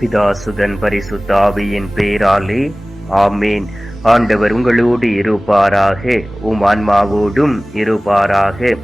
பிதாசுதன் பரிசுத்தாவியின் பேராலே. ஆமேன். ஆண்டவர் உங்களோடு இருப்பாராக. உம் ஆன்மாவோடும் இருப்பாராக.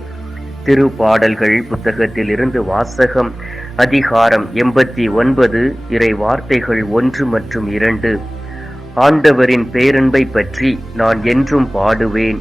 திருப்பாடல்கள் புத்தகத்தில் இருந்து வாசகம் அதிகாரம் எண்பத்தி ஒன்பது இறை வார்த்தைகள் ஒன்று மற்றும் இரண்டு. ஆண்டவரின் பேரன்பை பற்றி நான் என்றும் பாடுவேன்.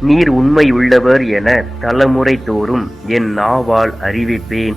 நீர் உண்மையுள்ளவர் என தலைமுறை தோறும் என் நாவால் அறிவிப்பேன்.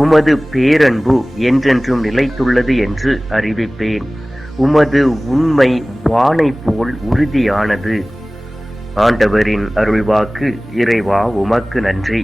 உமது பேரன்பு என்றென்றும் நிலைத்துள்ளது என்று அறிவிப்பேன். உமது உண்மை வானை போல் உறுதியானது. ஆண்டவரின் அருள்வாக்கு இறைவா உமக்கு நன்றி.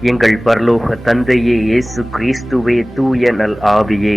எங்கள் பரலோக தந்தையே இயேசு கிறிஸ்துவே தூய நல் ஆவியே.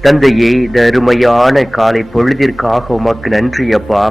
தந்தையே இந்த அருமையான காலை பொழுதிற்காக உமக்கு நன்றி அப்பா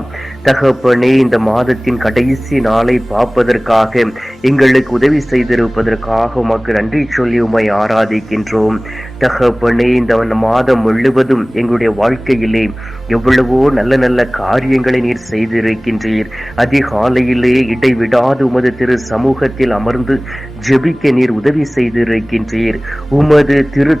தகப்பனே இந்த மாதத்தின் கடைசி நாளை பார்ப்பதற்காக எங்களுக்கு உதவி செய்திருப்பதற்காக உமக்கு நன்றி சொல்லி உமை ஆராதிக்கின்றோம். தகப்பனே இந்த மாதம் முழுவதும் எங்களுடைய வாழ்க்கையிலே எவ்வளவோ நல்ல நல்ல காரியங்களை நீர் செய்திருக்கின்றீர். அதிகாலையிலே இடைவிடாது உமது திரு சமூகத்தில் அமர்ந்து ஜெபிக்க நீர் உதவி செய்திருக்கின்றீர். உமது திரு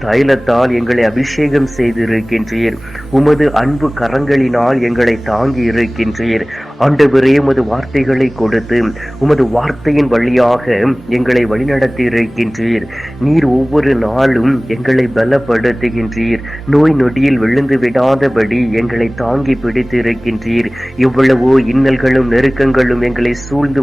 தைலத்தால் எங்களை அபிஷேகம் செய்திருக்கின்றீர். உமது அன்பு கரங்களினால் எங்களை தாங்கி இருக்கின்றீர். I'm not decir, ஆண்டவரே உமது வார்த்தைகளை கொடுத்து உமது வார்த்தையின் வழியாக எங்களை வழிநடத்தி இருக்கின்றீர் நீர் ஒவ்வொரு நாளும் எங்களை பலப்படுத்துகின்றீர். நோய் நொடியில் விழுந்து விடாதபடி எங்களை தாங்கி பிடித்து இருக்கின்றீர் எவ்வளவோ இன்னல்களும் நெருக்கங்களும் எங்களை சூழ்ந்து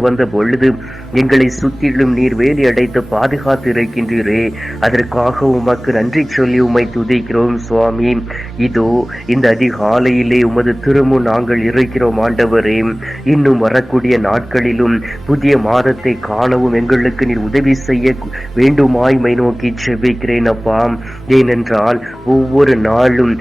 வந்த பொழுது எங்களை சுற்றிலும் நீர் வேலி அடைத்து பாதுகாத்து இருக்கின்றீரே அதற்காக உமக்கு நன்றி சொல்லி உமை துதிக்கிறோம் சுவாமி. இதோ இந்த அதிகாலையிலே உமது திருமு நாங்கள் இருக்கிறோம் ஆண்டவரே. இன்னும் வரக்கூடிய நாட்களிலும் புதிய மாதத்தை காணவும் எங்களுக்கு நீர் உதவி செய்ய வேண்டுமாய் மை நோக்கி செபிக்கிறேன் அப்பா. ஏனென்றால் ஒவ்வொரு நாளும்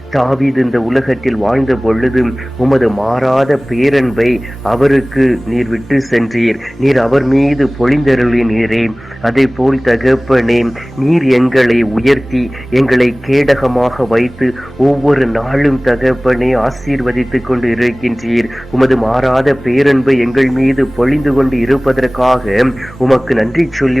தாவீது இந்த உலகத்தில் வாழ்ந்த பொழுது உமது மாறாத பேரன்பை அவருக்கு நீர் விட்டு சென்றீர். நீர் அவர் மீது பொழிந்தருளினீரே. அதே போல் தகப்பனே நீர் எங்களை உயர்த்தி எங்களை கேடகமாக வைத்து ஒவ்வொரு நாளும் தகப்பனே ஆசீர்வதித்துக் கொண்டு இருக்கின்றீர் உமது மாறாத பேரன்பு எங்கள் மீது பொழிந்து கொண்டு இருப்பதற்காக உமக்கு நன்றி சொல்லி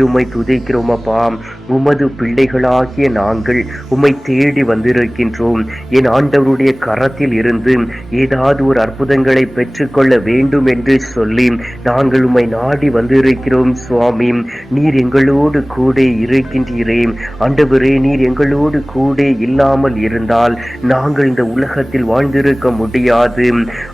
உம்மை துதிக்கிறோம் அப்பா. உமது பிள்ளைகளாகிய நாங்கள் உம்மை தேடி வந்திருக்கின்றோம். என் ஆண்டவருடைய கரத்தில் இருந்து ஏதாவது ஒரு அற்புதங்களை பெற்றுக்கொள்ள வேண்டும் என்று சொல்லி நாங்கள் உம்மை நாடி வந்திருக்கிறோம் சுவாமி. நீர் எங்களோடு கூட இருக்கின்றீரே ஆண்டவரே நீர் எங்களோடு கூட இல்லாமல் இருந்தால் நாங்கள் இந்த உலகத்தில் வாழ்ந்திருக்க முடியாது.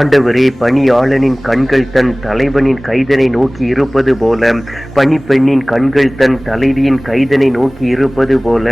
ஆண்டவரே பணியாளனின் கண்கள் தன் தலைவனின் கைதனை நோக்கி இருப்பது போல பணிப்பெண்ணின் கண்கள் தன் தலைவியின் கைதனை நோக்கி இருப்பது போல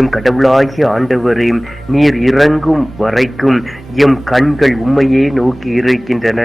எம் கடவுளாகிய ஆண்டவரே நீர் இறங்கும் வரைக்கும் எம் கண்கள் உம்மையே நோக்கி இருக்கின்றன.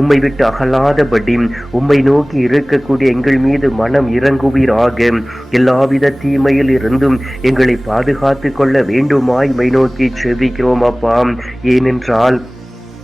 உம்மை விட்டு அகலாதபடி உம்மை நோக்கி இருக்கக்கூடிய எங்கள் மீது மனம் இறங்குவீர் இறங்குவீராக எல்லாவித தீமையில் இருந்தும் எங்களை பாதுகாத்து கொள்ள வேண்டுமாய் மை நோக்கி செவிக்கிறோம் அப்பா. ஏனென்றால்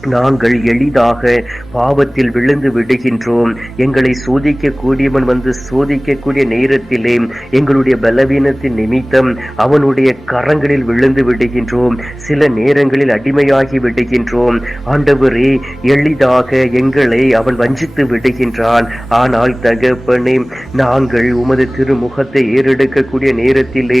நாங்கள் எளிதாக பாவத்தில் விழுந்து விடுகின்றோம். எங்களை சோதிக்க கூடியவன் வந்து சோதிக்கக்கூடிய நேரத்திலே எங்களுடைய பலவீனத்தின் நிமித்தம் அவனுடைய கரங்களில் விழுந்து விடுகின்றோம். சில நேரங்களில் அடிமையாகி விடுகின்றோம். ஆண்டவரே எளிதாக எங்களை அவன் வஞ்சித்து விடுகின்றான். ஆனால் தகப்பனே நாங்கள் உமது திருமுகத்தை ஏறெடுக்கக்கூடிய நேரத்திலே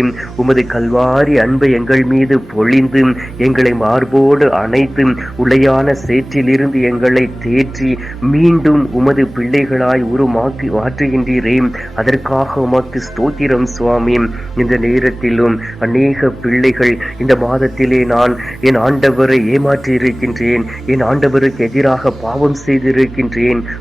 உமது கல்வாரி அன்பை எங்கள் மீது பொழிந்து எங்களை மார்போடு அணைத்து உளையான சேற்றிலிருந்து எங்களை தேற்றி மீண்டும் உமது பிள்ளைகளாய் உருமாக்கி மாற்றுகின்றீரே அதற்காக உமக்கு ஸ்தோத்திரம் சுவாமி. இந்த நேரத்திலும் அநேக பிள்ளைகள் இந்த மாதத்திலே நான் என் ஆண்டவரை ஏமாற்றி இருக்கின்றேன் என் ஆண்டவருக்கு எதிராக பாவம் செய்திருக்கின்றேன்.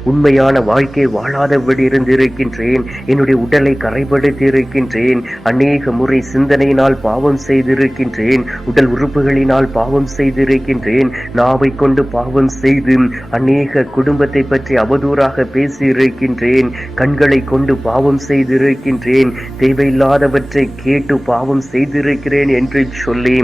உண்மையான வாழ்க்கை வாழாதபடி இருந்திருக்கின்றேன். என்னுடைய உடலை கரைப்படுத்தி இருக்கின்றேன் அநேக முறை சிந்தனையினால் பாவம் செய்திருக்கின்றேன். உடல் உறுப்புகளினால் பாவம் செய்திருக்கின்றேன். நாவை கொண்டு பாவம் செய்து அநேக குடும்பத்தை பற்றி அவதூறாக பேசி இருக்கின்றேன் கண்களை கொண்டு பாவம் செய்திருக்கின்றேன். தேவையில்லாதவற்றை கேட்டு பாவம் செய்திருக்கிறேன் என்று சொல்லி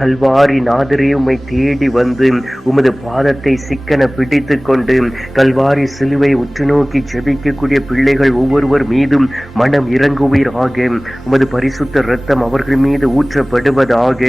கல்வாரி நாதரே உம்மை தேடி வந்து உமது பாதத்தை சிக்கன பிடித்து கொண்டு கல்வாரி சிலுவை உற்று நோக்கி ஜெபிக்கக்கூடிய பிள்ளைகள் ஒவ்வொருவர் மீதும் மனம் இறங்குவீராக உமது பரிசுத்த ரத்தம் அவர்கள் மீது ஊற்றப்படுவதாக.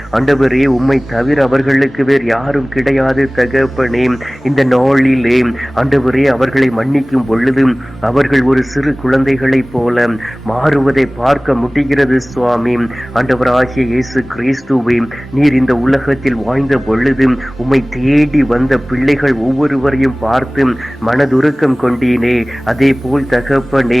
ஆண்டவரே உம்மை தவிர அவர்களுக்கு வேறு யாரும் கிடையாது தகப்பனே இந்த நாளிலே ஆண்டவரே அவர்களை மன்னிக்கும் பொழுது அவர்கள் ஒரு சிறு குழந்தைகளைப் போல மாறுவதை பார்க்க முடிகிறது சுவாமி. ஆண்டவராகிய இயேசு கிறிஸ்துவே நீர் இந்த உலகத்தில் வாழ்ந்த பொழுது உம்மை தேடி வந்த பிள்ளைகள் ஒவ்வொருவரையும் பார்த்து மனதுருக்கம் கொண்டீனே. அதே போல் தகப்பனே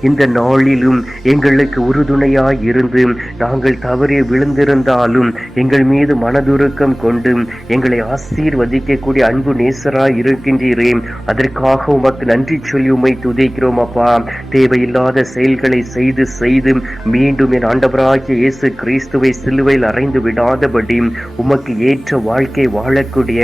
இந்த நாளிலும் எங்களுக்கு உறுதுணையாய் இருந்து நாங்கள் தவறி விழுந்திருந்தாலும் எங்கள் மீது மனதுருக்கம் கொண்டு எங்களை ஆசீர்வதிக்க ஆசீர்வதிக்கக்கூடிய அன்பு நேசராய் இருக்கின்றீரே அதற்காக உமக்கு நன்றி சொல்லி உமை துதிக்கிறோம் அப்பா. தேவையில்லாத செயல்களை செய்து செய்து மீண்டும் என் ஆண்டவராகிய இயேசு கிறிஸ்துவை சிலுவையில் அறைந்து விடாதபடி உமக்கு ஏற்ற வாழ்க்கை வாழக்கூடிய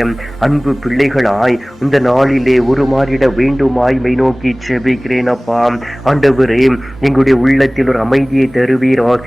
அன்பு பிள்ளைகளாய் இந்த நாளிலே உருமாறிட வேண்டுமாய் மை நோக்கி செபிக்கிறேன் அப்பா. ஆண்டவரே எங்களுடைய உள்ளத்தில் ஒரு அமைதியை தருவீராக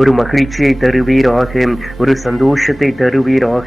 ஒரு மகிழ்ச்சியை தருவீராக ஒரு சந்தோஷத்தை தருவீராக.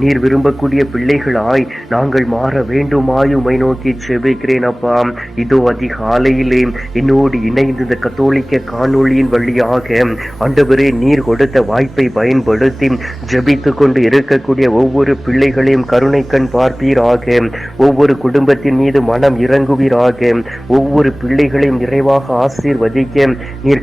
நீர் விரும்பக்கூடிய பிள்ளைகளாய் நாங்கள் மாற வேண்டுமாய் உமை நோக்கி செபிக்கிறேன் அப்பா. இதோ அதிகாலையிலே என்னோடு இணைந்து இந்த கத்தோலிக்க காணொளியின் வழியாக ஆண்டவரே நீர் கொடுத்த வாய்ப்பை பயன்படுத்தி ஜெபித்து கொண்டு இருக்கக்கூடிய ஒவ்வொரு பிள்ளைகளையும் கருணை கண் பார்ப்பீராக. ஒவ்வொரு குடும்பத்தின் மீது மனம் இறங்குவீராக. ஒவ்வொரு பிள்ளைகளையும் நிறைவாக ஆசீர்வதிக்க நீர்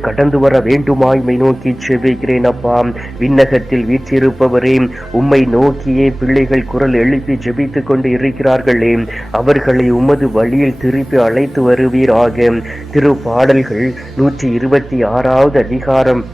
கடந்து வர வேண்டுமாய்மை நோக்கி செபிக்கிறேன் அப்பா. விண்ணகத்தில் வீற்றிருப்பவரே உம்மை நோக்கியே பிள்ளைகள் குரல் எழுப்பி ஜெபி ஜெபித்துக் கொண்டு இருக்கிறார்களே. அவர்களை உமது வழியில் திருப்பி அழைத்து வருவீராக. திரு பாடல்கள் நூற்றி இருபத்தி ஆறாவது அதிகாரம்.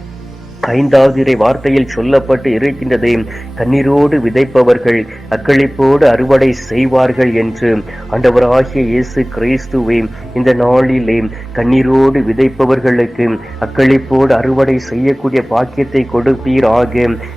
ஐந்தாவது இறை வார்த்தையில் சொல்லப்பட்டு இருக்கின்றது கண்ணீரோடு விதைப்பவர்கள் அக்களிப்போடு அறுவடை செய்வார்கள் என்று ஆண்டவராகிய இயேசு கிறிஸ்துவை இந்த நாளிலே கண்ணீரோடு விதைப்பவர்களுக்கு அக்களிப்போடு அறுவடை செய்யக்கூடிய பாக்கியத்தை கொடுப்பீராக.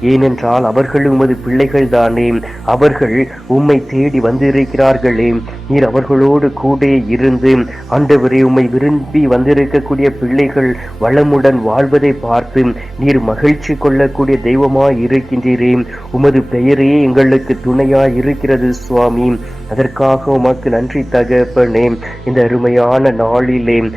ஏனென்றால் அவர்கள் உமது பிள்ளைகள் தானே. அவர்கள் உம்மை தேடி வந்திருக்கிறார்களே. நீர் அவர்களோடு கூட இருந்து ஆண்டவரே உம்மை விரும்பி வந்திருக்கக்கூடிய பிள்ளைகள் வளமுடன் வாழ்வதை பார்த்து நீர் மகிழ்ச்சி கொள்ளக்கூடிய தெய்வமாய் இருக்கின்றீரே உமது பெயரே எங்களுக்கு துணையாய் இருக்கிறது சுவாமி. அதற்காக உமக்கு நன்றி தகப்பனே. இந்த அருமையான நாளிலே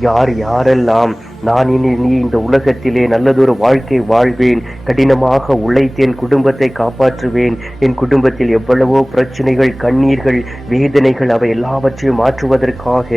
யார் யாரெல்லாம் நான் இனி நீ இந்த உலகத்திலே நல்லதொரு வாழ்க்கை வாழ்வேன். கடினமாக உழைத்து என் குடும்பத்தை காப்பாற்றுவேன். என் குடும்பத்தில் எவ்வளவோ பிரச்சனைகள் கண்ணீர்கள் வேதனைகள் அவை எல்லாவற்றையும் மாற்றுவதற்காக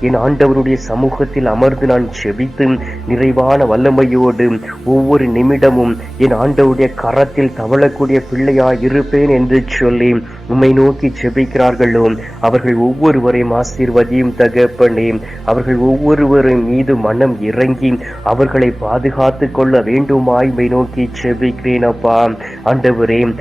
என் ஆண்டவருடைய சமூகத்தில் அமர்ந்து நான் செபித்து நிறைவான வல்லமையோடு ஒவ்வொரு நிமிடமும் என் ஆண்டவருடைய கரத்தில் தவழக்கூடிய பிள்ளையா இருப்பேன் என்று சொல்லி உம்மை நோக்கி செபிக்கிறார்களோ. அவர்கள் ஒவ்வொருவரையும் ஆசீர்வதியும் தகப்பனே. அவர்கள் ஒவ்வொருவரின் மீது மனம் இறங்கி அவர்களை பாதுகாத்து கொள்ள வேண்டுமாய் மை நோக்கி செபிக்கிறேன் அப்பா. ஆண்டவரே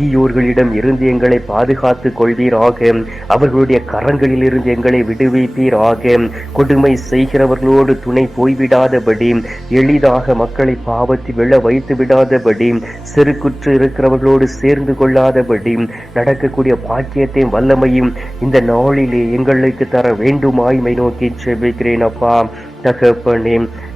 தீயோர்களிடம் இருந்து எங்களை பாதுகாத்துக் கொள்வீராக. அவர்களுடைய கரங்களில் இருந்து எங்களை விடுவிப்பீராக. கொடுமை செய்கிறவர்களோடு துணை போய்விடாதபடி எளிதாக மக்களை பாவத்தில் விழ வைத்து விடாதபடி செருக்குற்று இருக்கிறவர்களோடு சேர்ந்து கொள்ளாதபடி நடக்கக்கூடிய பாக்கியத்தையும் வல்லமையும் இந்த நாளிலே எங்களுக்கு தர வேண்டுமாய்மை நோக்கி செபிக்கிறேன் அப்பா. தகப்பனே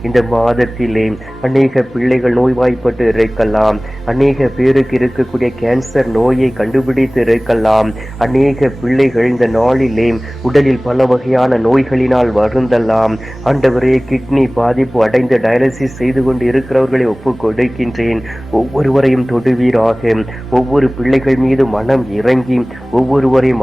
இந்த மாதத்திலே அநேக பிள்ளைகள் நோய்வாய்ப்பட்டு இருக்கலாம். அநேக பேருக்கு இருக்கக்கூடிய கேன்சர் நோயை கண்டுபிடித்து இருக்கலாம். அநேக பிள்ளைகள் இந்த நாளிலே உடலில் பல வகையான நோய்களினால் வருந்தலாம். ஆண்டவரே கிட்னி பாதிப்பு அடைந்து டயாலிசிஸ் செய்து கொண்டு இருக்கிறவர்களை ஒப்பு கொடுக்கின்றேன். ஒவ்வொருவரையும் தொடுவீராக. ஒவ்வொரு பிள்ளைகள் மீது மனம் இறங்கி ஒவ்வொருவரையும்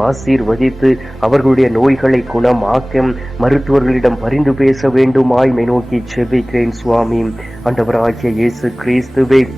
ஆசீர்வதித்து அவர்களுடைய நோய்களை குணமாக்க மருத்துவர்களிடம் பரிந்து பேச வேண்டுமாய் நோக்கி செபிக்கிறேன் சுவாமி. ஆண்டவராகிய இயேசு கிறிஸ்துவே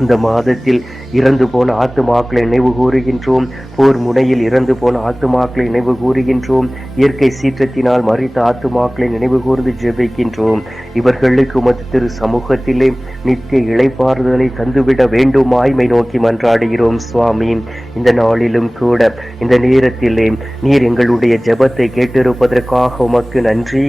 இந்த மாதத்தில் இறந்து போன ஆத்துமாக்களை நினைவு கூறுகின்றோம். போர் முனையில் இறந்து போன ஆத்துமாக்களை நினைவு கூறுகின்றோம். இயற்கை சீற்றத்தினால் மறித்த ஆத்துமாக்களை நினைவு கூர்ந்து ஜெபிக்கின்றோம். இவர்களுக்கு உமது திரு சமூகத்திலே நித்திய இழைப்பாறுதலை தந்துவிட வேண்டுமாய்மை நோக்கி மன்றாடுகிறோம் சுவாமி. இந்த நாளிலும் கூட இந்த நேரத்திலே நீர் எங்களுடைய ஜெபத்தை கேட்டிருப்பதற்காக உமக்கு நன்றி.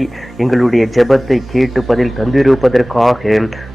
எங்களுடைய ஜெபத்தை கேட்டு பதில் தந்திருப்பதற்காக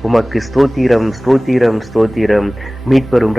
உமக்கு ஸ்தோத்திரம் ஸ்தோத்திரம் ஸ்தோத்திரம். மீட்பெரும்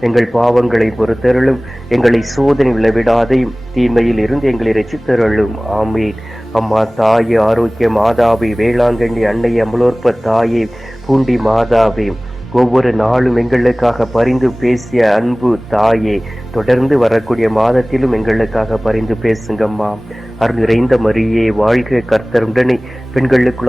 எங்கள் பாவங்களை பொறுத்தருளும். எங்களை சோதனை விழவிடாதையும் தீமையில் இருந்து எங்களை ரசித்தருளும் ஆமீன். அம்மா தாயே ஆரோக்கிய மாதாவே வேளாங்கண்ணி அன்னை அமலோற்ப தாயே பூண்டி மாதாவே ஒவ்வொரு நாளும் எங்களுக்காக பரிந்து பேசிய அன்பு தாயே தொடர்ந்து வரக்கூடிய மாதத்திலும் எங்களுக்காக பரிந்து பேசுங்கம்மா. அருள் நிறைந்த மரியே வாழ்க கர்த்தருடனே. பெண்களுக்குள்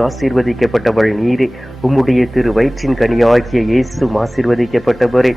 ஆசீர்வதிக்கப்பட்டவள் நீரே. உம்முடைய திரு வயிற்றின் கனியாகிய இயேசும் ஆசீர்வதிக்கப்பட்டவரே.